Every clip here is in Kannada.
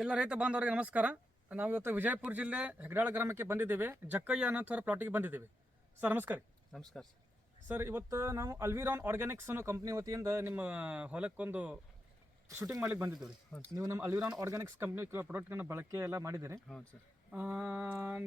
ಎಲ್ಲ ರೈತ ಬಾಂಧವರಿಗೆ ನಮಸ್ಕಾರ. ನಾವು ಇವತ್ತು ವಿಜಯಪುರ ಜಿಲ್ಲೆ ಹೆಗ್ಡಾಳ ಗ್ರಾಮಕ್ಕೆ ಬಂದಿದ್ದೇವೆ. ಜಕ್ಕಯ್ಯ ಅನ್ನೋಂಥವ್ರ ಪ್ಲಾಟಿಗೆ ಬಂದಿದ್ದೇವೆ. ಸರ್ ನಮಸ್ಕಾರ. ನಮಸ್ಕಾರ ಸರ್. ಸರ್ ಇವತ್ತು ನಾವು ಅಲ್ವಿರಾನ್ ಆರ್ಗ್ಯಾನಿಕ್ಸ್ ಅನ್ನೋ ಕಂಪ್ನಿ ವತಿಯಿಂದ ನಿಮ್ಮ ಹೊಲಕ್ಕೊಂದು ಶೂಟಿಂಗ್ ಮಾಡಲಿಕ್ಕೆ ಬಂದಿದ್ದೀವಿ ನೀವು ನಮ್ಮ ಅಲ್ವಿರಾನ್ ಆರ್ಗ್ಯಾನಿಕ್ಸ್ ಕಂಪ್ನಿ ಪ್ರಾಡಕ್ಟ್ನ ಬಳಕೆ ಎಲ್ಲ ಮಾಡಿದ್ದೀರಿ. ಹೌದು ಸರ್.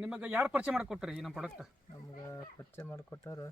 ನಿಮಗೆ ಯಾರು ಪರಿಚಯ ಮಾಡಿಕೊಟ್ರಿ ಈ ನಮ್ಮ ಪ್ರಾಡಕ್ಟ್ ನಮ್ಗೆ ಪರಿಚಯ ಮಾಡಿಕೊಟ್ಟವ್ರು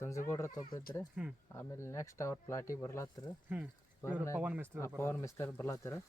ಸಂಜುಗೌಡ್ರ ಇದ್ದರೆ. ಆಮೇಲೆ ನೆಕ್ಸ್ಟ್ ಅವ್ರ ಪ್ಲಾಟಿಗೆ ಬರ್ಲಾತ್ರ. ಪವನ್ ಇವರು ಪವನ್ ಮಿಸ್ತ್ರಿ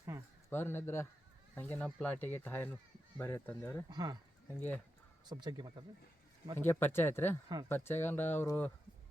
ಹ್ಞೂ ಬರ್ನಿದ್ರ ಹಂಗೆ ನಮ್ಮ ಪ್ಲಾಟಿಗೆ ಟಾಯನ್ ಬರೀ ತಂದೇವ್ರಿ ಹಾಂ. ಹಂಗೆ ಸ್ವಲ್ಪ ಜಗ್ಗಿ ಮಾತಾಡ್ರಿ. ಹಂಗೆ ಪರಿಚಯ ಐತ್ರಿ. ಪರಿಚಯ ಅಂದ್ರೆ ಅವರು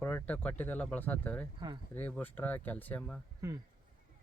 ಪ್ರಾಡಕ್ಟ್ ಕೊಟ್ಟಿದ್ದೆಲ್ಲ ಬಳಸತ್ತೇವ್ರಿ ಹಾಂ. ರೀ ಬೂಸ್ಟ್ರ ಕ್ಯಾಲ್ಸಿಯಮ್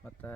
ಮತ್ತು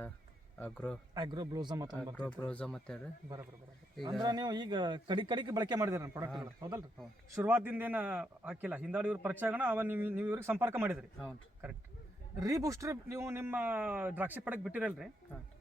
ಅಗ್ರೋ ಅಗ್ರೋ ಬ್ಲೂಸಮ್ ಅಂತ ಅಗ್ರೋ ಬ್ಲೂಸಮ್ ಅಂತ ಹೇಳಿ ಬರೋಬ್ಬರ ಈಗ ಅಂದ್ರೆ ನೀವು ಈಗ ಕಡಿ ಕಡಿಗೆ ಬಳಕೆ ಮಾಡಿದಿರ ಪ್ರಾಡಕ್ಟ್ ಹೌದಲ್ರಿ ಹೌದು. ಶುರುವಾದಿಂದ ಏನು ಹಾಕಿಲ್ಲ. ಹಿಂದಾಡಿ ಇವ್ರ ಪರಿಚಯ ಆಗೋಣ ಅವ ನೀವು ನೀವು ಇವ್ರಿಗೆ ಸಂಪರ್ಕ ಮಾಡಿದ್ರಿ. ಹೌದು ಕರೆಕ್ಟ್ ರೀ ಬೂಸ್ಟರ್ ನೀವು ನಿಮ್ಮ ದ್ರಾಕ್ಷಿ ಪಡಕ್ ಬಿಟ್ಟಿರಲ್ರಿ?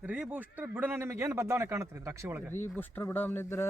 ರೀಬೂಸ್ಟರ್ ಬಿಡೋಣ ನಿಮಗೆ ಏನು ಬದಲಾವಣೆ ಕಾಣತ್ರಿ ದ್ರಾಕ್ಷಿ ಒಳಗೆ? ರೀ ಬೂಸ್ಟರ್ ಬಿಡಮ್ನಿದ್ರ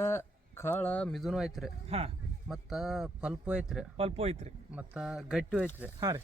ಕಾಳ ಮಿದುನು ಐತ್ರಿ. ಹಾಂ. ಮತ್ತು ಪಲ್ಪು ಐತ್ರಿ. ಪಲ್ಪು ಐತ್ರಿ. ಮತ್ತು ಗಟ್ಟಿ ಐತ್ರಿ. ಹಾಂ ರೀ.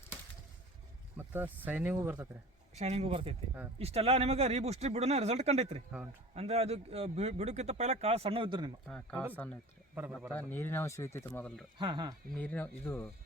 ಮತ್ತು ಸೈನಿಂಗು ರೀ ಶೈನಿಂಗು ಬರ್ತೈತಿ. ಹಾಂ. ಇಷ್ಟೆಲ್ಲ ನಿಮಗೆ ರೀ ಬೂಸ್ಟರ್ ಬಿಡೋಣ ರಿಸಲ್ಟ್ ಕಂಡೈತ್ರಿ. ಹ್ಞೂ ರೀ ಅಂದ್ರೆ ಅದು ಬಿ- ಬಿಡೋಕ್ಕಿಂತ ಪೈಲ ಕಾಳು ಸಣ್ಣ ಇದ್ರು ನಿಮ್ಮ. ಹಾಂ ಕಾಳು ಸಣ್ಣ ಐತ್ರಿ ಬರ ಮತ್ತು ನೀರಿನ ಅಂಶ ಇಳಿತೈತಿ ಮೊದಲು ಹಾಂ ಹಾಂ. ನೀರಿನ ಇದು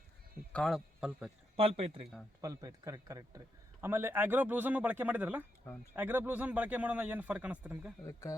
ಕಾಳು ಪಲ್ಪ್ ಐತ್ರಿ. ಪಲ್ಪ್ ಐತ್ರಿ. ಪಲ್ಪ್ ಐತಿ ಕರೆಕ್ಟ್ ಕರೆಕ್ಟ್ ರೀ. ಆಮೇಲೆ ಆಗ್ರೋ ಬ್ಲೂಸಮ್ ಬಳಕೆ ಮಾಡಿದ್ರಲ್ಲ? ಹ್ಞೂ ರೀ. ಆಗ್ರೋ ಬ್ಲೂಸಮ್ ಬಳಕೆ ಮಾಡೋಣ ಏನು ಫರ್ಕ್ ಅನಿಸ್ತು ನಿಮ್ಗೆ? ಅದಕ್ಕೆ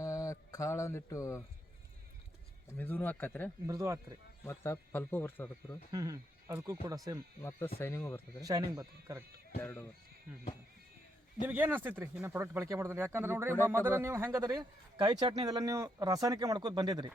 ಕಾಳು ಒಂದಿಟ್ಟು ಮಿದುನು ಆಕತ್ರಿ ಮೃದು ಆತ್ರಿ ಮತ್ತು ಪಲ್ಪು ಬರ್ತದೆ ಅದಕ್ಕೂ ಹ್ಞೂ ಹ್ಞೂ ಅದಕ್ಕೂ ಕೂಡ ಸೇಮ್ ಮತ್ತು ಸೈನಿಂಗು ಬರ್ತದೆ ರೀ ಶೈನಿಂಗ್ ಬರ್ತದೆ ಕರೆಕ್ಟ್ ಎರಡು ಬರ್ತದೆ. ಹ್ಞೂ ಹ್ಞೂ ನಿಮ್ಗೆ ಏನು ಅನಿಸ್ತೈತ್ರಿ ಇನ್ನು ಪ್ರಾಡಕ್ಟ್ ಬಳಕೆ ಮಾಡಿದ್ರೆ ಯಾಕಂದ್ರೆ ನೋಡ್ರಿ ಮೊದಲು ನೀವು ಹೆಂಗದ್ರಿ? ಕೈ ಚಟ್ನಿ ಇದೆಲ್ಲ ನೀವು ರಾಸಾಯನಿಕ ಮಾಡ್ಕೊತ ಬಂದಿದ್ರಿ.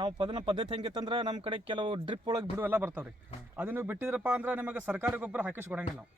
ನಾವು ಪದನ ಪದ್ಧತಿ ಹೆಂಗಿತ್ತಂದ್ರೆ ನಮ್ಮ ಕಡೆ ಕೆಲವು ಡ್ರಿಪ್ ಒಳಗೆ ಬಿಡು ಎಲ್ಲ ಬರ್ತಾವ್ರಿ. ಅದನ್ನ ಅದು ನೀವು ಬಿಟ್ಟಿದ್ರಪ್ಪ ಅಂದ್ರೆ ನಿಮಗೆ ಸರ್ಕಾರಿ ಗೊಬ್ಬರ ಹಾಕಿಸ್ಕೊಡಂಗಿಲ್ಲ ನಾವು.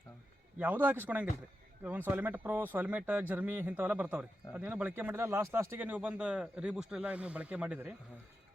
ಯಾವುದೂ ಹಾಕಿಸ್ಕೊಡಂಗಿಲ್ಲ ರೀ ಒಂದು ಸೊಲಿಮೆಟ್ ಪ್ರೋ ಸೊಲಿಮೆಟ್ ಜರ್ಮಿ ಇಂಥವೆಲ್ಲ ಬರ್ತಾವ್ರಿ. ಅದೇನು ಬಳಕೆ ಮಾಡಿಲ್ಲ. ಲಾಸ್ಟ್ ಲಾಸ್ಟಿಗೆ ನೀವು ಬಂದು ರೀಬೂಸ್ಟರ್ ಎಲ್ಲ ನೀವು ಬಳಕೆ ಮಾಡಿದ್ರಿ.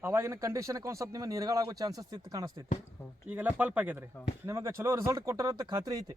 ಅವಾಗಿನ ಕಂಡೀಷನ್ಗೆ ಒಂದು ಸ್ವಲ್ಪ ನಿಮಗೆ ನೀರ್ಗಾಳಾಗೋ ಚಾನ್ಸಸ್ ಇತ್ತು ಕಾಣಿಸ್ತೈತಿ. ಈಗೆಲ್ಲ ಪಲ್ಪ್ ಆಗ್ಯದ್ರಿ. ಹ್ಞೂ ನಿಮಗೆ ಚಲೋ ರಿಸಲ್ಟ್ ಕೊಟ್ಟಿರೋದು ಖಾತ್ರಿ ಐತಿ.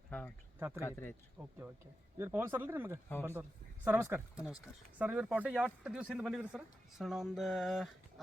ಖಾತ್ರಿ ಐತಿ. ಖಾತ್ರಿ ಓಕೆ ಓಕೆ. ಇವ್ರು ಪವನ್ ಸರ್ ಅಲ್ರಿ ನಿಮಗೆ. ಬಂದವ್ರು. ಸರ್ ನಮಸ್ಕಾರ. ನಮಸ್ಕಾರ. ಸರ್ ಇವ್ರ ಪಾಟಿ ಎಷ್ಟು ದಿವಸ ಹಿಂದೆ ಬಂದಿದ್ರಿ ಸರ್ ಸರ್ ಒಂದು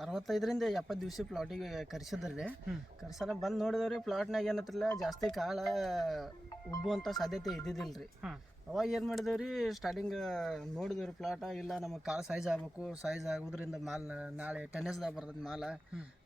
ಅರವತ್ತೈದರಿಂದ ಎಪ್ಪತ್ತು ದಿವಸ ಪ್ಲಾಟಿಗೆ ಕರೆಸಿದ್ರಿ ಕರೆಸಲ್ಲ ಕರ್ಸಲ ಬಂದು ನೋಡಿದವ್ರಿ ಪ್ಲಾಟ್ನಾಗ ಏನತ್ರಲ್ಲ ಜಾಸ್ತಿ ಕಾಳ ಉಬ್ಬುವಂಥ ಸಾಧ್ಯತೆ ಇದ್ದಿದ್ದಿಲ್ಲ ರೀ ಅವಾಗ ಏನು ಮಾಡಿದೇವ್ರಿ? ಸ್ಟಾರ್ಟಿಂಗ್ ನೋಡಿದೇವ್ರಿ ಪ್ಲಾಟ ಇಲ್ಲ ನಮಗೆ ಕಾಳು ಸೈಜ್ ಆಗ್ಬೇಕು ಸೈಜ್ ಆಗೋದ್ರಿಂದ ಮಾಲ್ ನಾಳೆ ಟೆನ್ನೆಸ್ದಾಗ ಬರ್ತದೆ ಮಾಲ.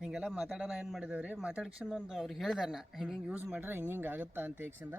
ಹಿಂಗೆಲ್ಲ ಮಾತಾಡೋಣ ಏನು ಮಾಡಿದೇವ್ರಿ? ಮಾತಾಡ್ಕಿಂದ ಒಂದು ಅವ್ರಿಗೆ ಹೇಳಿದಾರೆ ನಾ ಹಿಂಗೆ ಹಿಂಗೆ ಯೂಸ್ ಮಾಡ್ರೆ ಹಿಂಗೆ ಹಿಂಗೆ ಆಗುತ್ತಾ ಅಂತ ಏಕ್ಸಿಂದ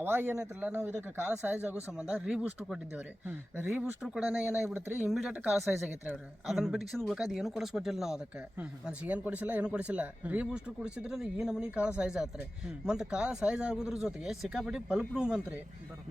ಅವಾಗ ಏನಾಯ್ತಲ್ಲ ನಾವು ಇದಕ್ಕೆ ಕಾಲು ಸೈಜ್ ಆಗೋ ಸಂಬಂಧ ರೀಬೂಸ್ಟ್ರು ಕೊಟ್ಟಿದ್ದೇವ್ರಿ. ರೀ ರೀಬೂಸ್ಟ್ರು ಕೂಡ ಏನಾಗ್ಬಿಡ್ತ್ರಿ? ಇಮಿಡಿಯೇಟ್ ಕಾಳು ಸೈಜ್ ಆಗೈತ್ರಿ ಅವ್ರು. ಅದನ್ನ ಬಿಟ್ಟಿಸಿಂದ ಉಳ್ಕಾದ ಏನು ಕೊಡಿಸ್ಕೊಟ್ಟಿಲ್ಲ ನಾವು ಅದಕ್ಕೆ. ಮನ್ಸಿಗೆ ಏನು ಕೊಡಿಸಿಲ್ಲ ಏನು ಕೊಡಿಸಿಲ್ಲ. ರೀಬೂಸ್ಟ್ರು ಕೊಡಿಸಿದ್ರೆ ಈ ನಮೂನಿ ಕಾಳು ಸೈಜ್ ಆತ್ರಿ. ಮತ್ತು ಕಾಳು ಸೈಜ್ ಆಗೋದ್ರ ಜೊತೆಗೆ ಸಿಕ್ಕಾಪಟ್ಟಿ ಪಲ್ಪ್ನು ಬಂತ್ರಿ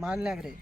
ಮಾಲ್ನ್ಯಾಗ ರೀ.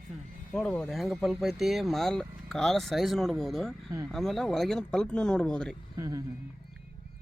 ನೋಡ್ಬೋದು ಹೆಂಗ ಪಲ್ಪ್ ಐತಿ ಮಾಲ್ ಕಾಳ ಸೈಜ್ ನೋಡ್ಬೋದು ಆಮೇಲೆ ಒಳಗಿನ ಪಲ್ಪ್ನು ನೋಡ್ಬೋದು ರೀ ಹ್ಮ್ ಹ್ಮ್ ಹ್ಮ್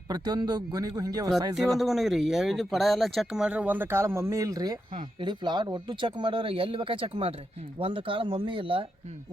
ಪ್ರತಿಯೊಂದು ಗೊನಿಗೂ ಹಿಂಗೆ ಪ್ರತಿಯೊಂದು ಪ್ರತಿಯೊಂದು ರೀ ಇಡೀ ಪಡ ಎಲ್ಲ ಚೆಕ್ ಮಾಡ್ರಿ ಒಂದು ಕಾಲ ಮಮ್ಮಿ ಇಲ್ರಿ. ಇಡೀ ಪ್ಲಾಟ್ ಒಟ್ಟು ಚೆಕ್ ಮಾಡೋರು ಎಲ್ಲಿ ಬೇಕಾ ಚೆಕ್ ಮಾಡ್ರಿ. ಒಂದು ಕಾಳು ಮಮ್ಮಿ ಇಲ್ಲ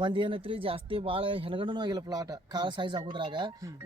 ಒಂದ ಏನೈತ್ರಿ ಜಾಸ್ತಿ ಭಾಳ ಹೆಣಗಣೂ ಆಗಿಲ್ಲ ಪ್ಲಾಟ್ ಕಾಲ ಸೈಜ್ ಆಗೋದ್ರಾಗ.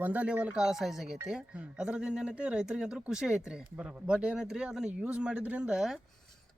ಒಂದ ಲೆವೆಲ್ ಕಾಲ ಸೈಜ್ ಆಗೈತಿ. ಅದ್ರದ್ದು ಏನೈತಿ ರೈತರಿಗಂತೂ ಖುಷಿ ಐತ್ರಿ. ಬಟ್ ಏನೈತ್ರಿ ಅದನ್ನ ಯೂಸ್ ಮಾಡಿದ್ರಿಂದ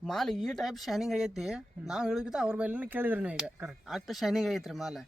ಮಾಲ್ ಈ ಟೈಪ್ ಶೈನಿಂಗ್ ಆಗೈತಿ. ನಾವು ಹೇಳಿದ ಅವ್ರ ಮೇಲೆ ಕೇಳಿದ್ರಿ ನೀವು ಈಗ. ಅಷ್ಟು ಶೈನಿಂಗ್ ಐತ್ರಿ ಮಾಲ್.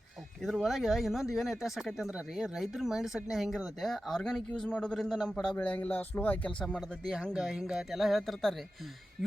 ಇದ್ರ ಒಳಗೆ ಇನ್ನೊಂದು ಏನು ವ್ಯತ್ಯಾಸ ಆಕೈತಿ ಅಂದ್ರೆ ರೀ ರೈತರ ಮೈಂಡ್ ಸೆಟ್ನೇ ಹೆಂಗಿರ್ತೈತೆ ಆರ್ಗಾನಿಕ್ ಯೂಸ್ ಮಾಡೋದ್ರಿಂದ ನಮ್ಮ ಪಡ ಬೆಳೆಯಂಗಿಲ್ಲ ಸ್ಲೋ ಆಗಿ ಕೆಲಸ ಮಾಡ್ತೈತಿ ಹಂಗೆ ಹಿಂಗ ಎಲ್ಲ ಹೇಳ್ತಿರ್ತಾರೆ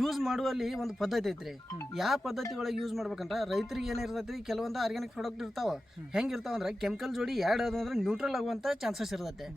ಯೂಸ್ ಮಾಡುವಲ್ಲಿ ಒಂದು ಪದ್ಧತಿ ಐತ್ರಿ. ಯಾವ ಪದ್ಧತಿ ಒಳಗೆ ಯೂಸ್ ಮಾಡ್ಬೇಕಂದ್ರ ರೈತರಿಗೆ ಏನಿರ್ತೈತಿ ಕೆಲವೊಂದು ಆರ್ಗ್ಯಾನಿಕ್ ಪ್ರಾಡಕ್ಟ್ ಇರ್ತಾವ. ಹೆಂಗಿರ್ತಾವ ಅಂದ್ರೆ ಕೆಮಿಕಲ್ ಜೋಡಿ ಎರಡು ಅದು ಅಂದ್ರೆ ನ್ಯೂಟ್ರಲ್ ಆಗುವಂತ ಚಾನ್ಸಸ್ ಇರ್ತೈತೆ.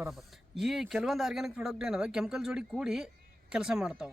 ಈ ಕೆಲವೊಂದು ಆರ್ಗ್ಯಾನಿಕ್ ಪ್ರಾಡಕ್ಟ್ ಏನದ ಕೆಮಿಕಲ್ ಜೋಡಿ ಕೂಡಿ ಕೆಲಸ ಮಾಡ್ತಾವ.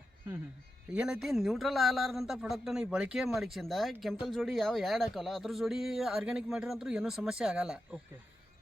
ಏನೈತಿ? ನ್ಯೂಟ್ರಲ್ ಆಗಲಾರ್ದಂಥ ಪ್ರಾಡಕ್ಟ್ ಈ ಬಳಕೆ ಮಾಡಿಕ್ಸಿಂದ ಕೆಮಿಕಲ್ ಜೋಡಿ ಯಾವ ಆ್ಯಡ್ ಹಾಕಲ್ಲ ಅದ್ರ ಜೋಡಿ ಆರ್ಗ್ಯಾನಿಕ್ ಮಾಡಿರಂತೂ ಏನೂ ಸಮಸ್ಯೆ ಆಗಲ್ಲ. ಓಕೆ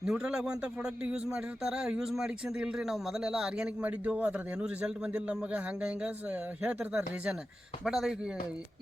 ನ್ಯೂಟ್ರಲ್ ಆಗುವಂಥ ಪ್ರಾಡಕ್ಟ್ ಯೂಸ್ ಮಾಡಿರ್ತಾರ ಯೂಸ್ ಮಾಡಿಕ್ಸಿಂದ ಇಲ್ರಿ ನಾವು ಮೊದಲೆಲ್ಲ ಆರ್ಗ್ಯಾನಿಕ್ ಮಾಡಿದ್ದೆವು ಅದ್ರದ್ದು ಏನೂ ರಿಸಲ್ಟ್ ಬಂದಿಲ್ಲ ನಮಗೆ ಹಂಗೆ ಹಿಂಗೆ ಸ ಹೇಳ್ತಿರ್ತಾರೆ ರೀಸನ್ ಬಟ್ ಅದಕ್ಕೆ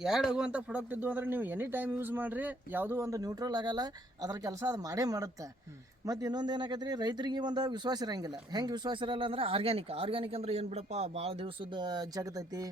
ಆ್ಯಡ್ ಆಗುವಂಥ ಪ್ರಾಡಕ್ಟ್ ಇದ್ದು ಅಂದ್ರೆ ನೀವು ಎನಿ ಟೈಮ್ ಯೂಸ್ ಮಾಡಿರಿ ಯಾವುದೂ ಒಂದು ನ್ಯೂಟ್ರಲ್ ಆಗಲ್ಲ ಅದ್ರ ಕೆಲಸ ಅದು ಮಾಡೇ ಮಾಡುತ್ತೆ. ಮತ್ತು ಇನ್ನೊಂದು ಏನಾಗೈತೆ ರೀ ರೈತರಿಗೆ ಒಂದು ವಿಶ್ವಾಸ ಇರಂಗಿಲ್ಲ. ಹೆಂಗೆ ವಿಶ್ವಾಸ ಇರಲ್ಲ ಅಂದ್ರೆ ಆರ್ಗ್ಯಾನಿಕ್ ಆರ್ಗ್ಯಾನಿಕ್ ಅಂದ್ರೆ ಏನು ಬಿಡಪ್ಪ ಭಾಳ ದಿವಸದ ಜಗತೈತಿ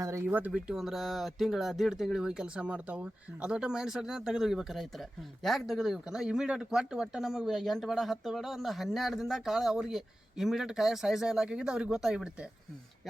ಅಂದ್ರೆ ಇವತ್ತು ಬಿಟ್ಟು ಅಂದ್ರೆ ತಿಂಗಳ ದೀಡ್ ತಿಂಗಳಿಗೆ ಹೋಗಿ ಕೆಲಸ ಮಾಡ್ತಾವು. ಅದೊಟ್ಟು ಮೈಂಡ್ ಸೆಟ್ನ ತೆಗೆದು ಹೋಗ್ಬೇಕು ರೈತರ. ಯಾಕೆ ತೆಗೆದು ಹೋಗ್ಬೇಕಂದ್ರೆ ಇಮಿಡಿಯೇಟ್ ಕೊಟ್ಟು ಒಟ್ಟು ನಮಗೆ ಎಂಟು ಬೇಡ ಹತ್ತು ಬೇಡ ಒಂದು ಹನ್ನೆರಡು ದಿನದಾಗ ಕಾಳು ಅವ್ರಿಗೆ. ಇಮಿಡಿಯೇಟ್ ಕಾಯ ಸೈಜ್ ಹಾಕಿದ್ದು ಅವ್ರಿಗೆ ಗೊತ್ತಾಗಿಬಿಡುತ್ತೆ.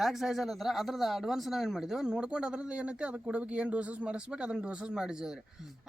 ಯಾಕೆ ಸೈಜ್ ಅಂದ್ರೆ ಅದ್ರದ್ದು ಅಡ್ವಾನ್ಸ್ ನಾವೇನು ಮಾಡಿದ್ವಿ, ನೋಡ್ಕೊಂಡು ಅದ್ರದ್ದು ಏನೈತೆ ಅದಕ್ಕೆ ಕೊಡಬೇಕು ಏನು ಡೋಸಸ್ ಮಾಡಿಸ್ಬೇಕು, ಅದನ್ನ ಡೋಸಸ್ ಮಾಡಿದ್ದೀವಿ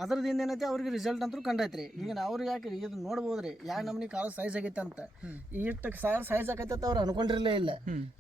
ಅದ್ರದ್ದು ಏನೈತೆ, ಅವ್ರಿಗೆ ರಿಸಲ್ಟ್ ಅಂತೂ ಕಂಡೈತ್ರಿ. ಈಗ ಅವ್ರು ಯಾಕೆ ಇದು ನೋಡ್ಬೋದ್ರಿ, ಯಾಕೆ ನಮ್ಗೆ ಕಾಲ ಸೈಜ್ ಆಗೈತೆ ಅಂತ. ಇಷ್ಟು ಕಾಳು ಸೈಜ್ ಆಗೈತೆ ಅಂತ ಅವ್ರು ಅನ್ಕೊಂಡಿರ್ಲೇ ಇಲ್ಲ.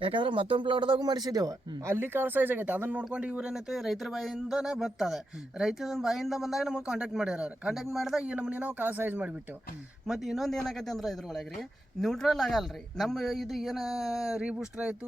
ಯಾಕಂದ್ರೆ ಮತ್ತೊಂದು ಪ್ಲಾಟ್ದಾಗೂ ಮಾಡಿಸಿದ್ದೇವೆ ಅಲ್ಲಿ ಕಾಲ ಸೈಜ್ ಆಗೈತೆ, ಅದನ್ನ ನೋಡ್ಕೊಂಡು ಇವ್ರು ಏನೈತೆ, ರೈತರ ಬಾಯಿಂದನೇ ಬರ್ತದೆ. ರೈತರ ಬಾಯಿಂದ ಬಂದಾಗ ನಮಗೆ ಕಾಂಟ್ಯಾಕ್ಟ್ ಮಾಡ್ಯಾರ ಅವ್ರು. ಕಾಂಟ್ಯಾಕ್ಟ್ ಮಾಡಿದಾಗ ಈ ನಮ್ಮನೆ ನಾವು ಕಾಲ ಸೈಜ್ ಮಾಡಿಬಿಟ್ಟೆವು. ಮತ್ತು ಇನ್ನೊಂದು ಏನಾಗತ್ತೆ ಅಂದ್ರೆ ಇದ್ರೊಳಗೆ ರೀ ನ್ಯೂಟ್ರಲ್ ಆಗಲ್ಲ ರೀ ನಮ್ಮ ಇದು ಏನು ರೀಬೂಸ್ಟರ್ ಆಯಿತು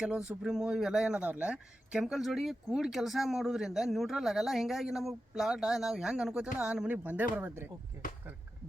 ಕೆಲವೊಂದು ಸುಪ್ರೀಮು ಇವೆಲ್ಲ ಏನದಾವಲ್ಲ ಕೆಮಿಕಲ್ ಜೋಡಿ ಕೂಡಿ ಕೆಲಸ ಮಾಡೋದ್ರಿಂದ ನ್ಯೂಟ್ರಲ್ ಆಗಲ್ಲ. ಹಿಂಗಾಗಿ ನಮಗೆ ಪ್ಲಾಟ್ ನಾವು ಹೆಂಗೆ ಅನ್ಕೋತೀವೋ ಆ ನಮೂನಿ ಬಂದೇ ಬರ್ತೈತೆ ರೀ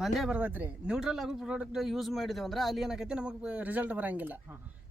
ಬಂದೇ ಬರ್ತೈತೆ ರೀ ನ್ಯೂಟ್ರಲ್ ಆಗೋ ಪ್ರಾಡಕ್ಟ್ ಯೂಸ್ ಮಾಡಿದೆವು ಅಂದ್ರೆ ಅಲ್ಲಿ ಏನಾಗೈತಿ ನಮಗೆ ರಿಸಲ್ಟ್ ಬರಂಗಿಲ್ಲ.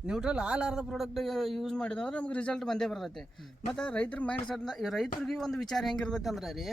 ನ್ಯೂಟ್ರಲ್ ಆಲಾರದ ಪ್ರಾಡಕ್ಟ್ ಯೂಸ್ ಮಾಡಿದ್ವಿ ಅಂದ್ರೆ ನಮ್ಗೆ ರಿಸಲ್ಟ್ ಬಂದೇ ಬರ್ತೈತೆ. ಮತ್ತು ರೈತರ ಮೈಂಡ್ ಸೆಟ್ನ ರೈತರಿಗೆ ಒಂದು ವಿಚಾರ ಹೆಂಗಿರ್ತೈತೆ ಅಂದ್ರೆ ರೀ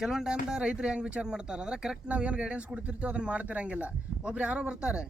ಕೆಲವೊಂದು ಟೈಮ್ದಾಗ ರೈತರು ಹೆಂಗೆ ವಿಚಾರ ಮಾಡ್ತಾರೆ ಅಂದ್ರೆ ಕರೆಕ್ಟ್ ನಾವು ಏನು ಗೈಡೆನ್ಸ್ ಕೊಡ್ತಿರ್ತೀವಿ ಅದನ್ನ ಮಾಡ್ತಿರಂಗಿಲ್ಲ. ಒಬ್ರು ಯಾರೋ ಬರ್ತಾರೆ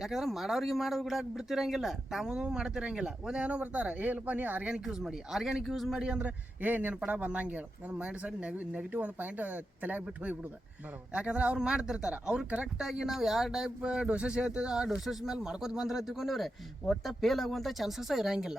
ಯಾಕಂದ್ರೆ ಮಾಡೋರಿಗೆ ಮಾಡೋದು ಕೂಡ ಬಿಡ್ತಿರಂಗಿಲ್ಲ ತಾಮೂ ಮಾಡ್ತಿರಂಗಿಲ್ಲ. ಒಂದೇನೋ ಬರ್ತಾರೆ ಏ ಇಲ್ಲಪ್ಪ ನೀ ಆರ್ಗ್ಯಾನಿಕ್ ಯೂಸ್ ಮಾಡಿ. ಆರ್ಗ್ಯಾನಿಕ್ ಯೂಸ್ ಮಾಡಿ ಅಂದ್ರೆ ಏ ನಿನ್ನ ಪಡ ಬಂದಂಗೆ ಹೇಳು. ನನ್ನ ಮೈಂಡ್ ಸೆಟ್ ನೆಗ್ ನೆಗೆಟಿವ್ ಒಂದು ಪಾಯಿಂಟ್ ತಲೆಯಾಗಿ ಬಿಟ್ಟು ಹೋಗ್ಬಿಡುದ. ಯಾಕಂದ್ರೆ ಅವ್ರು ಮಾಡ್ತಿರ್ತಾರೆ. ಅವ್ರು ಕರೆಕ್ಟಾಗಿ ನಾವು ಯಾವ ಟೈಪ್ ಡೋಸಸ್ ಹೇಳ್ತೀವಿ ಆ ಡೋಸಸ್ ಮೇಲೆ ಮಾಡ್ಕೊತ ಬಂದ್ರೆ ತಿಳ್ಕೊಂಡಿವ್ರೆ ಒಟ್ಟ ಫೇಲ್ ಆಗುವಂಥ ಚಾನ್ಸಸ್ ಇರಂಗಿಲ್ಲ.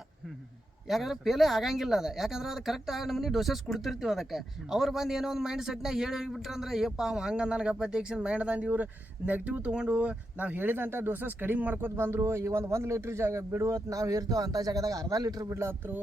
ಯಾಕಂದ್ರೆ ಪೇಲೆ ಆಗಂಗಿಲ್ಲ ಅದ. ಯಾಕಂದ್ರೆ ಅದು ಕರೆಕ್ಟ್ ಆಗಿ ನಮ್ಮನೆ ಡೋಸಸ್ ಕೊಡ್ತಿರ್ತೀವಿ ಅದಕ್ಕೆ. ಅವ್ರು ಬಂದು ಏನೋ ಒಂದು ಮೈಂಡ್ ಸೆಟ್ನಾಗ ಹೇಳಿ ಹೋಗಿಬಿಟ್ರೆ ಅಂದ್ರೆ, ಏಪ್ಪ, ಅವ ಹಂಗೆ ನನಗಪ್ಪ ಮೈಂಡ್ ತಂದು ಇವ್ರು ನೆಗೆಟಿವ್ ತೊಗೊಂಡು ನಾವು ಹೇಳಿದಂಥ ಡೋಸಸ್ ಕಡಿಮೆ ಮಾಡ್ಕೊತ ಬಂದರು. ಈಗ ಒಂದು ಒಂದು ಲೀಟ್ರ್ ಜಾಗ ಬಿಡುವತ್ ನಾವು ಇರ್ತೀವಿ ಅಂಥ ಜಾಗದಾಗ ಅರ್ಧ ಲೀಟ್ರ್ ಬಿಡ್ಲಾತ್ರು.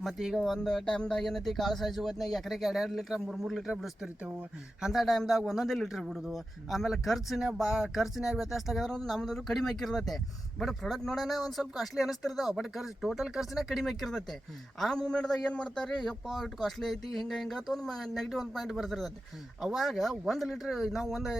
ಮತ್ತು ಈಗ ಒಂದು ಟೈಮ್ದಾಗ ಏನೈತಿ, ಕಾಳು ಸಾಯ್ಸು ಹೊತ್ನಾಗ ಎಕರೆಗೆ ಎರಡು ಎರಡು ಲೀಟ್ರ್ ಮೂರು ಮೂರು ಲೀಟ್ರ್ ಬಿಡಿಸ್ತಿರ್ತೇವೆ. ಅಂಥ ಟೈಮ್ದಾಗ ಒಂದೊಂದೇ ಲೀಟ್ರ್ ಬಿಡೋದು. ಆಮೇಲೆ ಖರ್ಚಿನ ಬಾ ಖರ್ಚಿನಾಗ ವ್ಯತ್ಯಾಸ ತೆಗೆದ್ರೆ ನಮ್ಮದು ಕಡಿಮೆ ಆಕಿರ್ತೈತೆ. ಬಟ್ ಪ್ರಾಡಕ್ಟ್ ನೋಡೋಣ ಒಂದು ಸ್ವಲ್ಪ ಕಾಸ್ಟ್ಲಿ ಅನಿಸ್ತಿರ್ತಾವೆ ಬಟ್ ಖರ್ಚು ಟೋಟಲ್ ಖರ್ಚಿನ ಕಡಿಮೆ ಆಕಿರ್ತೈತೆ ಆ ಮೂಮೆಂಟ್ದಾಗ ಏನು ಮಾಡ್ತಾರೆ ಯಪ್ಪ ಇಟ್ಟು ಕಾಸ್ಟ್ಲಿ ಐತಿ ಹಿಂಗೆ ಹಿಂಗೆ ಅಂತ ಒಂದು ನೆಗೆಟಿವ್ ಒಂದು ಪಾಯಿಂಟ್ ಬರ್ತಿರ್ತೈತೆ. ಅವಾಗ ಒಂದು ಲೀಟ್ರ್ ನಾವು ಒಂದು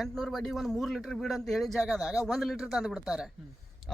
ಎಂಟುನೂರು ಬಡ್ಡಿ ಒಂದು ಮೂರು ಲೀಟ್ರ್ ಬಿಡು ಅಂತ ಹೇಳಿ ಜಾಗದಾಗ ಒಂದು ಲೀಟ್ರ್ ತಂದು ಬಿಡ್ತಾರೆ.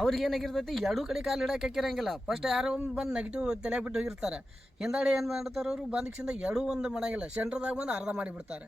ಅವ್ರಿಗೆ ಏನಾಗಿರ್ತೈತಿ ಎರಡೂ ಕಡೆ ಕಾಲು ಇಡಕ್ಕೆ ಹಾಕಿರಂಗಿಲ್ಲ. ಫಸ್ಟ್ ಯಾರೋ ಒಂದು ಬಂದು ನೆಗೆಟಿವ್ ತಲೆ ಬಿಟ್ಟು ಹೋಗಿರ್ತಾರೆ. ಹಿಂದಾಡಿ ಏನು ಮಾಡ್ತಾರೆ ಅವರು? ಬಂದಕ್ಸಿಂದ ಎರಡೂ ಒಂದು ಮಾಡಂಗಿಲ್ಲ. ಸೆಂಟ್ರದಾಗ ಬಂದು ಅರ್ಧ ಮಾಡಿಬಿಡ್ತಾರೆ.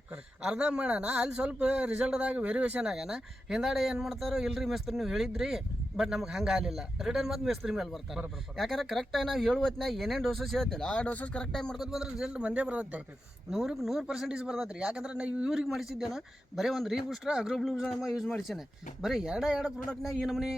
ಅರ್ಧ ಮಾಡೋಣ. ಅಲ್ಲಿ ಸ್ವಲ್ಪ ರಿಸಲ್ಟ್ದಾಗ ವೇರಿಯೇಷನ್ ಆಗ್ಯಾನ. ಹಿಂದಾಡೆ ಏನು ಮಾಡ್ತಾರೋ? ಇಲ್ರಿ ಮೇಸ್ತ್ರಿ ನೀವು ಹೇಳಿದ್ರಿ ಬಟ್ ನಮಗೆ ಹಂಗೆ ಆಗಲಿಲ್ಲ. ರಿಟರ್ನ್ ಮತ್ತೆ ಮಿಸ್ತ್ರಿ ಮೇಲೆ ಬರ್ತಾರೆ. ಯಾಕಂದ್ರೆ ಕರೆಕ್ಟಾಗಿ ನಾವು ಹೇಳುವ ಹೊತ್ನ್ಯಾಗ ಏನೇನು ಡೋಸಸ್ ಹೇಳ್ತಿಲ್ಲ ಆ ಡೋಸಸ್ ಕರೆಕ್ಟಾಗಿ ಮಾಡ್ಕೊತ ಬಂದ್ರೆ ರಿಸಲ್ಟ್ ಬಂದೇ ಬರುತ್ತೆ. ನೂರಕ್ಕೆ ನೂರು ಪರ್ಸೆಂಟೇಜ್ ಬರ್ತೈತೆ ರೀ ಯಾಕಂದ್ರೆ ನಾವು ಇವ್ರಿಗೆ ಮಾಡಿಸಿದ್ದೇನೋ ಬರೀ ಒಂದು ರೀ ಬೂಸ್ಟ್ರ ಅಗ್ರೋ ಬ್ಲೂಸ್ ಯೂಸ್ ಮಾಡಿಸೇನೆ. ಬರೀ ಎರಡು ಎರಡು ಪ್ರಾಡಕ್ಟ್ನಾಗ ಈ ನಮೂನಿ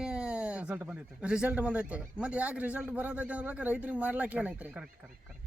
ರಿಸಲ್ಟ್ ಬಂದೈತೆ. ರಿಸಲ್ಟ್ ಬಂದೈತೆ. ಮತ್ತೆ ಯಾಕೆ ರಿಸಲ್ಟ್ ಬರೋದೈತೆ ಅಂದ್ರೆ ರೈತರಿಗೆ ಮಾಡ್ಲಾಕ ಏನೈತ್ರಿ? ಕರೆಕ್ಟ್ ಕರೆಕ್ಟ್ ಕರೆಕ್ಟ್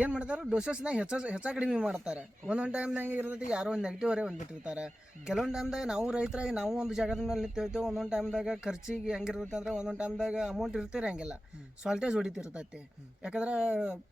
ಏನು ಮಾಡ್ತಾರೆ? ಡೋಸಸ್ನಾಗ ಹೆಚ್ಚ ಹೆಚ್ಚ ಕಡಿಮೆ ಮಾಡ್ತಾರೆ. ಒಂದೊಂದು ಟೈಮ್ದಾಗ ಇರ್ತೈತಿ ಯಾರೋ ಒಂದು ನೆಗೆಟಿವ್ ಅವರೇ ಒಂದು ಬಿಟ್ಟಿರ್ತಾರೆ. ಕೆಲವೊಂದು ಟೈಮ್ದಾಗ ನಾವು ರೈತರಾಗಿ ನಾವು ಒಂದು ಜಾಗದ ಮೇಲೆ ನಿಂತಿರ್ತೇವೆ ಒಂದೊಂದು ಟೈಮ್ದಾಗ ಖರ್ಚಿಗೆ ಹೆಂಗಿರ್ತೈತೆ ಅಂದ್ರೆ ಒಂದೊಂದು ಟೈಮ್ದಾಗ ಅಮೌಂಟ್ ಇರ್ತಿರಂಗಿಲ್ಲ ಸಾಲ್ಟೇಜ್ ಹೊಡಿತಿರ್ತೈತಿ. ಯಾಕಂದ್ರೆ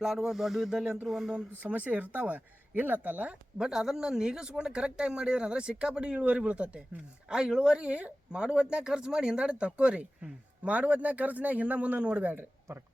ಪ್ಲಾಟ್ಗಳು ದೊಡ್ಡ ಇದ್ದಲ್ಲಿ ಅಂತೂ ಒಂದೊಂದು ಸಮಸ್ಯೆ ಇರ್ತಾವ. ಇಲ್ಲತ್ತಲ್ಲ ಬಟ್ ಅದನ್ನ ನೀಗಿಸ್ಕೊಂಡು ಕರೆಕ್ಟ್ ಟೈಮ್ ಮಾಡಿದ್ರೆ ಅಂದ್ರೆ ಸಿಕ್ಕಾಪಟ್ಟಿ ಇಳುವರಿ ಬೀಳ್ತತೆ. ಆ ಇಳುವರಿ ಮಾಡುವ ಹೊತ್ನ್ಯಾಗ ಖರ್ಚು ಮಾಡಿ ಹಿಂದಾಡಿ ತಕ್ಕೋರಿ. ಮಾಡುವ ಹೊತ್ನ್ಯಾಗ ಖರ್ಚಿನಾಗ ಹಿಂದೆ ಮುಂದೆ ನೋಡಬೇಡ್ರಿ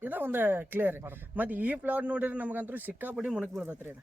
ಇದ ಒಂದು ಕ್ಲಿಯರ್ ಮತ್ತೆ ಈ ಪ್ಲಾಟ್ ನೋಡಿದ್ರೆ ನಮಗಂತೂ ಸಿಕ್ಕಾಪಡಿ ಮುಣಕ್ ಬೀಳ್ತತ್ರಿ ಇದು.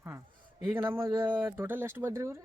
ಈಗ ನಮಗೆ ಟೋಟಲ್ ಎಷ್ಟು ಬಡ್ರಿ ಇವ್ರಿ?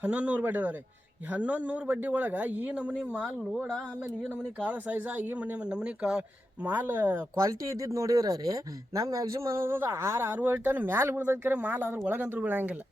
ಹನ್ನೊಂದು ನೂರು ಬಡ್ಡಿ ಅದಾವ ರೀ ಈ ಹನ್ನೊಂದು ನೂರು ಬಡ್ಡಿ ಒಳಗೆ ಈ ನಮೂನಿ ಮಾಲ್ ಲೋಡ ಆಮೇಲೆ ಈ ನಮೂನಿ ಕಾಳ ಸೈಜ ಈ ಮನೆ ನಮೂನಿ ಕಾ ಮಾಲ್ ಕ್ವಾಲಿಟಿ ಇದ್ದಿದ್ದು ನೋಡಿವ್ರ ರೀ ನಮ್ಮ ಮ್ಯಾಕ್ಸಿಮಮ್ ಅನ್ನೋದು ಆರು ಆರೂವರೆ ಟನ್ ಮ್ಯಾಲೆ ಬೀಳ್ದೈತೆ ಕರೆ ಮಾಲ್ ಅದ್ರ ಒಳಗಂತೂ ಬೀಳಂಗಿಲ್ಲ.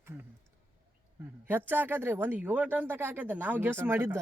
ಹೆಚ್ಚಾಕದ್ರಿ ಒಂದು ಏಳು ಟನ್ ತಕ ಹಾಕೈತೆ ನಾವು ಗೆಸ್ ಮಾಡಿದ್ದ.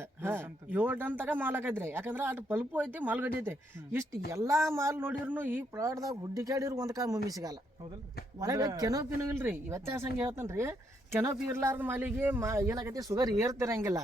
ಏಳ್ ಟನ್ ತಕ. ಮಾಲ್ ಹಾಕೈತ್ರಿ ಯಾಕಂದ್ರೆ ಅದು ಪಲ್ಪು ಐತಿ ಮಾಲ್ಗಡ್ಡಿ ಐತಿ. ಇಷ್ಟ ಎಲ್ಲ ಮಾಲ್ ನೋಡಿದ್ರು ಈ ಪ್ರಾಡಕ್ಟ್ದಾಗ ಹುಡ್ಡಿಕಾಡಿರು ಒಂದ್ ಕಾಲ ಮಮ್ಮಿ ಸಿಗಲ್ಲ. ಒಳಗೆ ಒಳಗೆ ಕೆನೋಪಿನೂ ಇಲ್ರಿ ವ್ಯತ್ಯಾಸ ಹಂಗೆ ಹೇಳ್ತಾನೆ ರೀ ಕೆನೋಪಿ ಇರ್ಲಾರ್ದ ಮಾಲಿಗೆ ಮಾ ಏನಾಗೈತಿ ಶುಗರ್ ಏರ್ತಿರಂಗಿಲ್ಲ.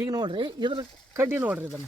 ಈಗ ನೋಡ್ರಿ ಇದ್ರ ಕಡ್ಡಿ ನೋಡ್ರಿ ಇದನ್ನ.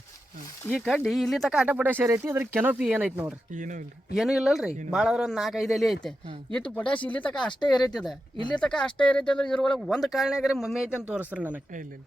ಈ ಕಡ್ಡಿ ಇಲ್ಲಿ ತಕ ಆಟ ಪೊಟ್ಯಾಶ್ ಐತಿ ಇದ್ರ ಕೆನೋಪಿ ಏನೈತಿ ನೋಡ್ರಿ. ಏನೂ ಇಲ್ಲ ಏನೂ ಇಲ್ಲಲ್ರಿ ಭಾಳ ಅದ್ರ ಒಂದು ನಾಲ್ಕು ಐದು ಎಲೆ ಐತೆ. ಇಟ್ಟು ಪೊಟ್ಯಾಶ್ ಇಲ್ಲಿ ತಕ ಅಷ್ಟೇ ಏರೈತಿದ ಇಲ್ಲಿ ತಕ ಅಷ್ಟೇ ಏರೈತಿ ಅಂದ್ರೆ ಇದ್ರೊಳಗೆ ಒಂದು ಕಾಳಿನಾಗ್ರೆ ಮಮ್ಮಿ ಐತಿ ಅಂತ ತೋರಿಸ್ರಿ ನನಗೆ.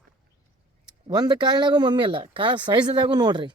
ಒಂದು ಕಾಳ್ನಾಗೂ ಮಮ್ಮಿ ಇಲ್ಲ ಕಾಳು ಸೈಜ್ದಾಗೂ ನೋಡ್ರಿ.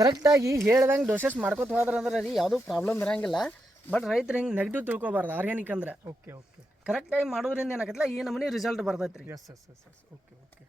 ಕರೆಕ್ಟಾಗಿ ಹೇಳ್ದಂಗೆ ಡೋಸಸ್ ಮಾಡ್ಕೊತ ಹೋದ್ರೆ ಅಂದ್ರೆ ರೀ ಯಾವುದೂ ಪ್ರಾಬ್ಲಮ್ ಇರಂಗಿಲ್ಲ. ಬಟ್ ರೈತರು ಹಿಂಗೆ ನೆಗೆಟಿವ್ ತಿಳ್ಕೊಬಾರ್ದು ಆರ್ಗ್ಯಾನಿಕ್ ಅಂದ್ರೆ. ಓಕೆ ಓಕೆ ಕರೆಕ್ಟ್ ಟೈಮ್ ಮಾಡೋದ್ರಿಂದ ಏನಾಗತ್ತಲ್ಲ ಈ ನಮೂನಿ ರಿಸಲ್ಟ್ ಬರ್ತೈತೆ ರೀ yes yes yes yes okay okay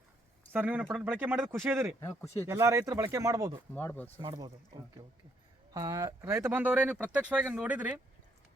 sir ನೀವು ಪ್ರಾಡಕ್ಟ್ ಬಳಕೆ ಮಾಡಿದ್ರೆ ಖುಷಿ ಇದೀರಿ ಹಾಂ ಖುಷಿ ಎಲ್ಲ ರೈತರು ಬಳಕೆ ಮಾಡ್ಬೋದು? ಮಾಡ್ಬೋದು ಸರ್ ಮಾಡ್ಬೋದು. ಓಕೆ ಓಕೆ ರೈತ ಬಂದವರೇ ನೀವು ಪ್ರತ್ಯಕ್ಷವಾಗಿ ನೋಡಿದ್ರಿ?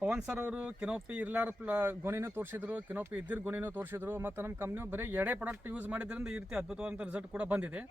ಪವನ್ ಸರ್ ಅವರು ಕಿನೋಪಿ ಇರ್ಲಾರ ಪ್ಲ ಗೊನಿನೂ ತೋರಿಸಿದ್ರು ಕಿನೋಪಿ ಇದ್ದಿರ ಗೊನಿನೂ ತೋರಿಸಿದ್ರು ಮತ್ತು ನಮ್ಮ ಕಂಪ್ನಿಯು ಬರೀ ಎರಡೇ ಪ್ರಾಡಕ್ಟ್ ಯೂಸ್ ಮಾಡಿದ್ರಿಂದ ಈ ರೀತಿ ಅದ್ಭುತವಾದಂಥ ರಿಸಲ್ಟ್ ಕೂಡ ಬಂದಿದೆ.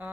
ಆ,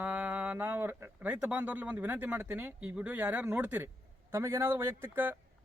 ನಾವು ರೈತ ಬಾಂಧವರಲ್ಲಿ ಒಂದು ವಿನಂತಿ ಮಾಡ್ತೀನಿ ಈ ವಿಡಿಯೋ ಯಾರ್ಯಾರು ನೋಡ್ತೀರಿ ತಮಗೇನಾದರೂ ವೈಯಕ್ತಿಕ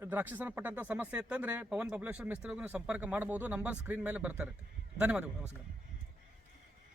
ದ್ರಾಕ್ಷಿ ಪಟ್ಟಂಥ ಸಮಸ್ಯೆ ಇತ್ತಂದ್ರೆ ಪವನ್ ಪಬ್ಲಿಷರ್ ಮಿಸ್ತ್ರಿಗೂ ಸಂಪರ್ಕ ಮಾಡಬಹುದು ನಂಬರ್ ಸ್ಕ್ರೀನ್ ಮೇಲೆ ಬರ್ತಾ ಇರುತ್ತೆ. ಧನ್ಯವಾದಗಳು, ನಮಸ್ಕಾರ.